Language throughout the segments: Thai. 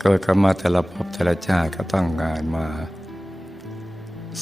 เกิดกันมาแต่ละภพแต่ละชาติก็ต้องการมา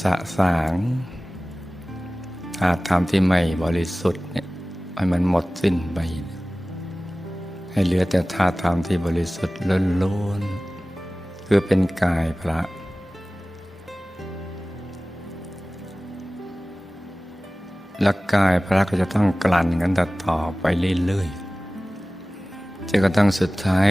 สะสางอาธรรมที่ไม่บริสุทธิ์เนี่ยให้มันหมดสิ้นไป ให้เหลือแต่ธาตุธรรมที่บริสุทธิ์ล้วนๆคือเป็นกายพระ และกายพระก็จะต้องกลั่นกันต่อไปเรื่อยๆจนกระทั่งสุดท้าย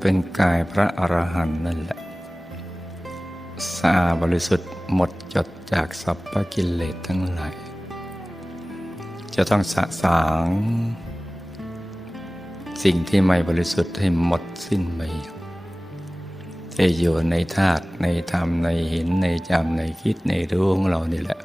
เป็นกายพระอรหันต์นั่นแหละสะอาดบริสุทธิ์หมดจดจากสัพพกิเลสทั้งหลาย จะต้องสะสาง สิ่งที่ไม่บริสุทธิ์ให้หมดสิ้นไปที่อยู่ในธาตุในธรรมในหินในจำในคิดในรู้ของเรานี่แหละ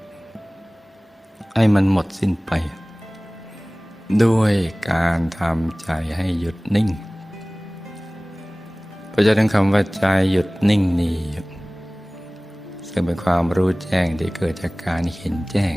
ให้มันหมดสิ้นไป ด้วยการทำใจให้หยุดนิ่ง พราะฉะนั้นคำว่าใจหยุดนิ่งนี้ซึ่งเป็นความรู้แจ้งที่เกิดจากการเห็นแจ้ง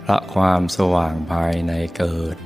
เพราะความสว่างภายในเกิด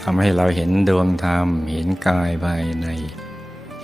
ทำให้เราเห็นดวงธรรม เห็นกายภายใน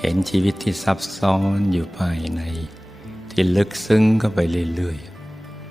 เห็นชีวิตที่ซับซ้อนอยู่ภายใน ที่ลึกซึ้งเข้าไปเรื่อย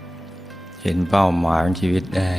ๆ เห็นเป้าหมายของชีวิตได้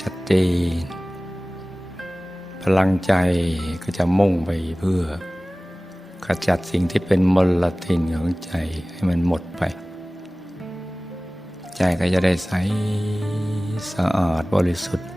ชัดเจน พลังใจก็จะมุ่งไปเพื่อขจัดสิ่งที่เป็นมลทินของใจให้มันหมดไป ใจก็จะได้ใสสะอาดบริสุทธิ์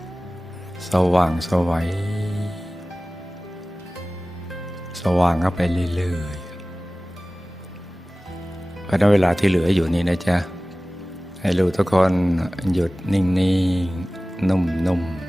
สว่างสวัย สว่างเข้าไปเรื่อยๆเพราะนั้นเวลาที่เหลืออยู่นี่นะจ๊ะ ให้รู้ทุกคนหยุดนิ่งๆ นุ่มๆ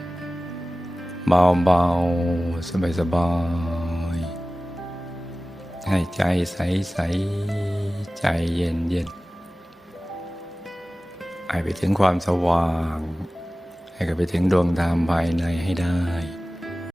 เบาเบาสบายๆให้ใจใสใสใจเย็นๆให้ไปถึงความสว่าง ให้ไปถึงดวงธรรมภายในให้ได้